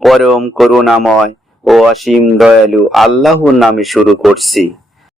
পরম করুণাময় ও অসীম দয়ালু আল্লাহর নামে শুরু করছি।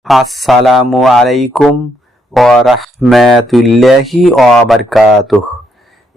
আসসালামু আলাইকুম ও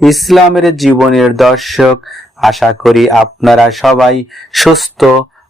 ইসলামের জীবনের দর্শক, আশা করি আপনারা সবাই সুস্থ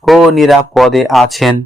ও নিরাপদে আছেন।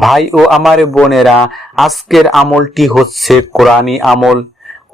ভাই ও আমার বোনেরা, আজকের আমলটি হচ্ছে কোরআনী আমল।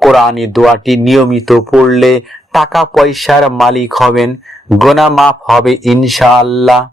কোরআনী দোয়াটি নিয়মিত পড়লে টাকা পয়সার মালিক হবেন, গোনা মাফ হবে ইনশাআল্লাহ।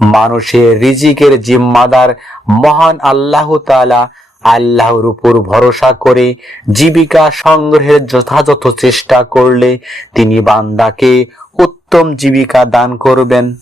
মানুষের রিজিকের জিম্মাদার মহান আল্লাহ তাআলা আল্লাহর উপর ভরসা করে জীবিকা সংগ্রহের যথাযথ চেষ্টা করলে তিনি বান্দাকে উত্তম জীবিকা দান করবেন।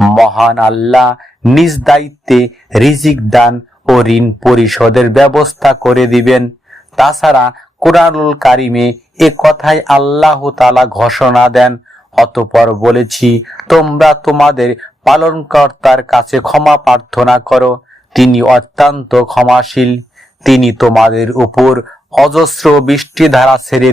মহান আল্লাহ নিজ দায়িত্বে রিজিক দান ও ঋণ পরিশোধের ব্যবস্থা করে দিবেন। তাছাড়া কোরআনুল কারিমে এ কথাই আল্লাহ তালা ঘোষণা দেন। অতপর বলেছি, তোমরা তোমাদের পালনকর্তার কাছে ক্ষমা প্রার্থনা করো। তিনি অত্যন্ত ক্ষমাশীল। তিনি তোমাদের উপর অজস্র বৃষ্টি ধারা ছেড়ে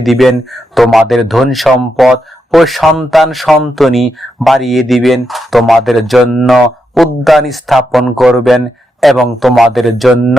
দিবেন। তোমাদের ধন সম্পদ ও সন্তান সন্তনি বাড়িয়ে দিবেন। তোমাদের জন্য উদ্যান স্থাপন করবেন এবং তোমাদের জন্য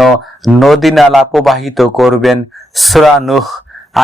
নদী নালা প্রবাহিত করবেন। সুরানুহ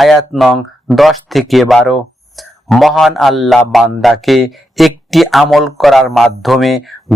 আয়াত নং দশ থেকে বারো। মহান আল্লাহ বান্দাকে একটি আমল করার মাধ্যমে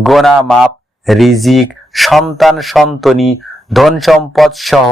গোনা মাপ, রিজিক, সন্তান সন্তনি ধন সম্পদ সহ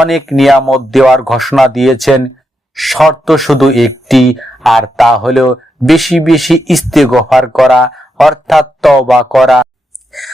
অনেক নিয়ামত দেওয়ার ঘোষণা দিয়েছেন। শর্ত শুধু একটি, আর তা হলো বেশি বেশি ইস্তেগফার করা, অর্থাৎ তওবা করা।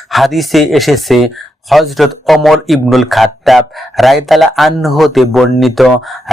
হাদিসে এসেছে হজরত ওমর ইবনুল খাত্তাব রায়তালা আনহতে বর্ণিত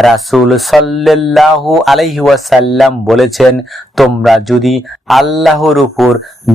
রাসূল সাল্লাল্লাহু আলাইহি ওয়াসাল্লাম বলেছেন, তোমরা যদি আল্লাহর উপর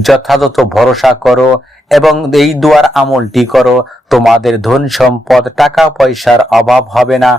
যথাযথ ভরসা করো এবং এই দুয়ার আমলটি করো, তোমাদের ধন সম্পদ টাকা পয়সার অভাব হবে না।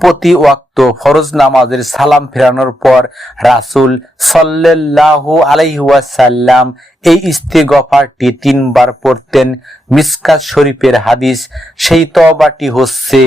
প্রতি ওয়াক্ত ফরজ নামাজের সালাম ফেরানোর পর রাসূল সাল্লাল্লাহু আলাইহি ওয়াসাল্লাম এই ইস্তেগফারটি তিনবার পড়তেন। মিসকাত শরীফের হাদিস, সেই তওবাটি হচ্ছে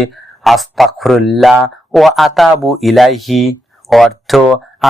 আস্তাগফিরুল্লাহ ও আতাবু ইলাইহি। অর্থ,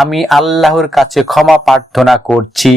আমি আল্লাহর কাছে ক্ষমা প্রার্থনা করছি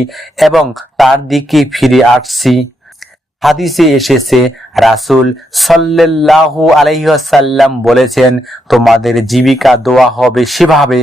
এবং তার দিকে ফিরে আসছি। হাদিসে এসেছে, রাসূল সাল্লাল্লাহু আলাইহি ওয়াসাল্লাম বলেছেন, তোমাদের জীবিকা দোয়া হবে সেভাবে,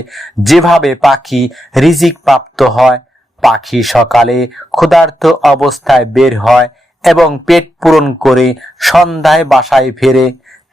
যেভাবে পাখি রিজিক প্রাপ্ত হয়, পাখি সকালে ক্ষুধার্ত অবস্থায় বের হয় এবং পেট পূরণ করে সন্ধ্যায় বাসায় ফেরে।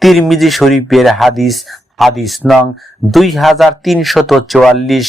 তিরমিজি শরীফের হাদিস হাদিস নং দুই হাজার তিনশত চুয়াল্লিশ।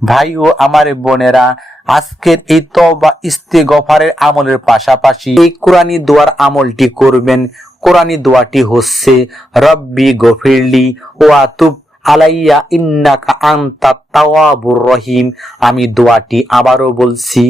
ভাই ও আমার বোনেরা, আজকের এই তওবা ইস্তেগফারের আমলের পাশাপাশি এই কোরআনী দোয়ার আমলটি করবেন। কোরআনী দোয়াটি হচ্ছে, রব্বি গফিরলি ও আতুব আলাইয়া ইন্নাকা আন্তা তাওয়াবুর রহিম। আমি দোয়াটি আবারও বলছি,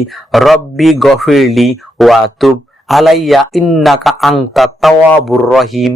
রব্বি গফিরলি ও আতুব আলাইয়া ইন্নাকা আন্তা তাওয়াবুর রহিম।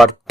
অর্থ,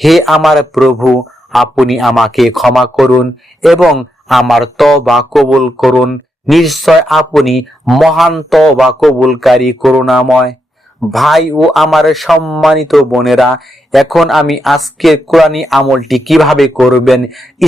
হে আমার প্রভু, আপনি আমাকে ক্ষমা করুন এবং আমার তবা কবুল করুন। নিশ্চয় আপনি মহান তবা কবুলকারী, করুণাময় ভাই ও আমার সম্মানিত বোনেরা, এখন আমি আজকের কোরআনী আমলটি কীভাবে করবেন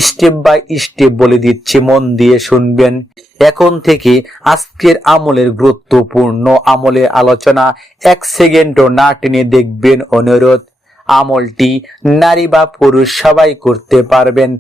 স্টেপ বাই স্টেপ বলে দিচ্ছি, মন দিয়ে শুনবেন। এখন থেকে আজকের আমলের গুরুত্বপূর্ণ আমলের আলোচনা এক সেকেন্ডও না টেনে দেখবেন অনুরোধ। আমলটি নারী বা পুরুষ সবাই করতে পারবেন।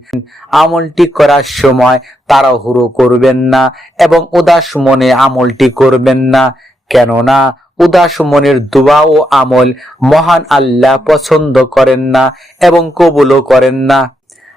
আমলটি করার সময় তাড়াহুড়ো করবেন না এবং উদাস মনে আমলটি করবেন না। কেননা উদাস মনের দোয়া ও আমল মহান আল্লাহ পছন্দ করেন না এবং কবুলও করেন না।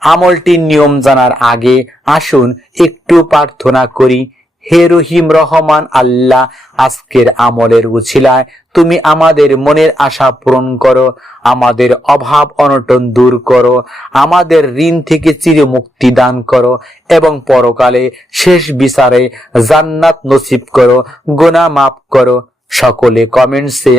আমলটির নিয়ম জানার আগে আসুন একটু প্রার্থনা করি। হে রহিম রহমান আল্লাহ, আজকের আমলের উছিলায় তুমি আমাদের মনের আশা পূরণ করো, আমাদের অভাব অনটন দূর করো, আমাদের ঋণ থেকে চির মুক্তি দান করো এবং পরকালে শেষ বিচারে জান্নাত নসিব করো, গোনা মাফ করো। সকলে কমেন্টসে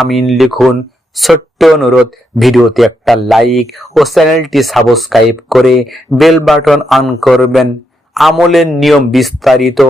আমিন লিখুন। ছোট্ট অনুরোধ, ভিডিওতে একটা লাইক ও চ্যানেলটি সাবস্ক্রাইব করে বেল বাটন অন করবেন। আমলের নিয়ম বিস্তারিত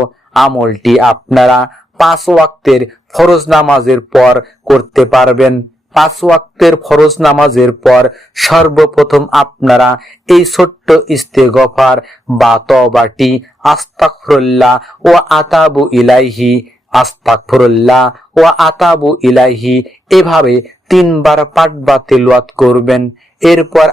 আমলটি আপনারা পাঁচ ওয়াক্তের ফরজ নামাজের পর করতে পারবেন। পাঁচ ওয়াক্তের ফরজ নামাজের পর সর্বপ্রথম আপনারা এই ছোট্ট ইস্তেগফার বা তবাটি আস্তাগফিরুল্লাহ ও আতাবু ইলাইহি, আস্তাগফিরুল্লাহ ও আতাবু ইলাইহি এভাবে তিনবার পাঠ বা তেলাওয়াত করবেন। এরপর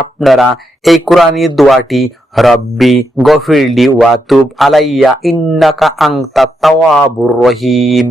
আপনারা এই কোরআনী দোয়াটি, রব্বি গফিরলি ওয়াতুব আলাইয়া ইন্নাকা আংতা তাওয়াবুর রহিম।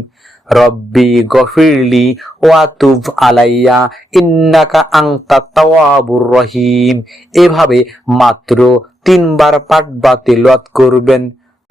রব্বি গফিরলি ওয়াতুব আলাইয়া ইন্নাকা আংতা তাওয়াবুর রহিম। এভাবে মাত্র তিনবার পাঠ বা তেলাওয়াত করবেন।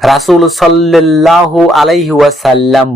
রাসূল সাল্লাল্লাহু আলাইহি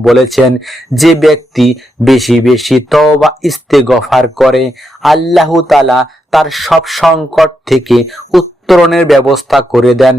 বলেছেন, যে ব্যক্তি বেশি বেশি তওবা, ইস্তেগফার করে, আল্লাহ তালা তার সব সংকট থেকে উত্তরণের ব্যবস্থা করে দেন,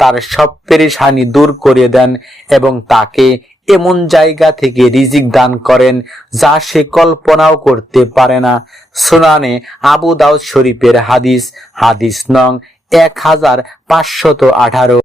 তার সব পেরেশানি দূর করে দেন এবং তাকে এমন জায়গা থেকে রিজিক দান করেন যা সে কল্পনাও করতে পারে না। সুনানে আবু দাউদ শরীফের হাদিস হাদিস নং এক হাজার পাঁচশত আঠারো।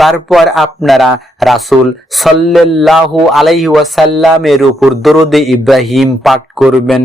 তারপর আপনারা রাসূল সাল্লাল্লাহু আলাইহি উপর দরুদে ইব্রাহিম পাঠ করবেন।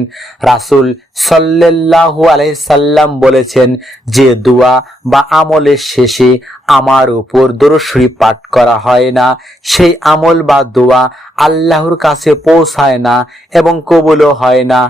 রাসূল সাল্লাল্লাহু আলাইহি সাল্লাম বলেছেন, যে দোয়া বা আমলের শেষে আমার উপর দরুদ শরীফ পাঠ করা হয় না। সেই আমল বা দোয়া আল্লাহর কাছে পৌঁছায় না এবং কবুলও হয় না।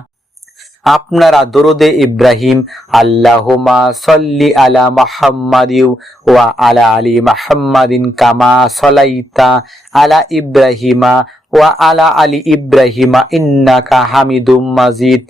আপনারা দরুদে ইব্রাহিম আল্লাহমা সল্লি আলা মাহাম্মাদিউ ওয়া আলা আলি মাহাম্মাদিন কামা সলাইতা আলা ইব্রাহিমা ওয়া আলা আলি ইব্রাহিমা ইন্নাকা হামিদুম মাজিদ।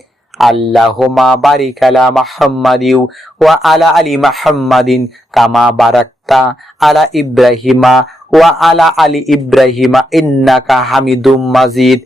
আল্লাহমা বারিক আলা মাহাম্মাদিউ ওয়া আলা আলি মাহাম্মাদিন কামা বারাকতা আলা ইব্রাহিমা ওয়া আলা আলী ইব্রাহিমা ইন্নাকা হামিদুম মাজিদ।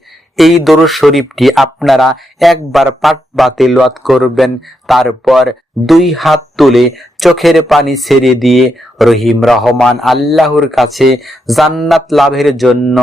এই দরুদ শরীফটি আপনারা একবার পাঠ বা তেলাওয়াত করবেন, তারপর দুই হাত তুলে চোখের পানি ছেড়ে দিয়ে রহিম রহমান আল্লাহর কাছে জান্নাত লাভের জন্য,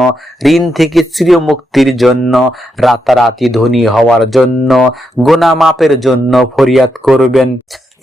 ঋণ থেকে চির মুক্তির জন্য, রাতারাতি ধনী হওয়ার জন্য গুনাহ মাপের জন্য ফরিয়াদ করবেন।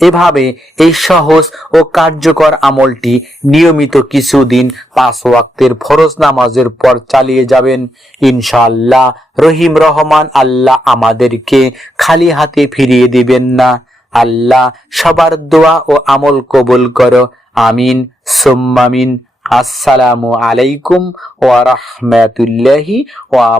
এভাবে এই সহজ ও কার্যকর আমলটি নিয়মিত কিছুদিন পাঁচ ওয়াক্তের ফরজ নামাজের পর চালিয়ে যাবেন। ইনশাআল্লাহ রহিম রহমান আল্লাহ আমাদেরকে খালি হাতে ফিরিয়ে দিবেন না। আল্লাহ সবার দোয়া ও আমল কবুল করো। আমিন। সুম্মামিন আসসালামু আলাইকুম ওয়া রাহমাতুল্লাহি ওয়া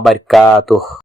বারাকাতুহু।